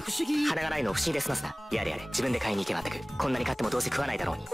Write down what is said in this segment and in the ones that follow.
不思議。鼻がないのを不思議で済ますなやれやれ。自分で買いに行けまったく。こんなに買ってもどうせ食わないだろうに。ん？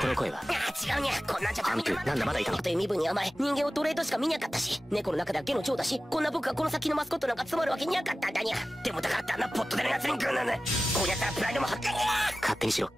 この声は？あ違うにゃこんなんじゃダメアンプなんだまだいたの？という身分に甘え人間をトレードしか見にゃかったし。猫の中では下の長だし。こんな僕がこの先のマスコットなんか務まるわけにゃかったんだにゃ。でもだからってあんなポットでのやつに食うなんねこうやったらプライドも発火にゃ勝手にしろ。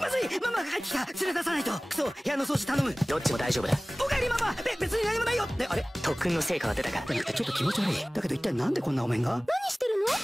まずいママが帰ってきた。連れ出さないと。クソ部屋の掃除頼む。どっちも大丈夫だ。おかえりママ。べ別に何もないよ。であれ？特訓の成果は出たか？ちょっと気持ち悪い。だけど一体なんでこんなお面が？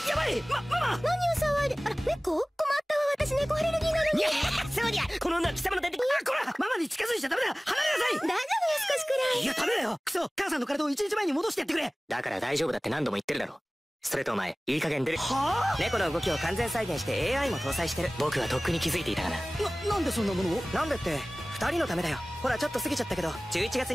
やばい。まママ何を騒いであら猫？困ったわ私猫アレルギーなのに。いやそうりゃこの女は貴様の出てあこらママに近づいちゃダメだ。離れなさ大丈夫よ少しくら？いいいやダメだよ。クソ母さんの体を一日前に戻してやってくれ。だから大丈夫だって何度も言ってるだろ。それとお前いい加減出る。は猫の動きを完全再現して AI も搭載してる。僕はとっくに気づいていたがな。あななんでそんなものを？なんでって2人のためだよ。ほらちょっと過ぎちゃったけど。11月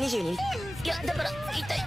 22日。いやだから一体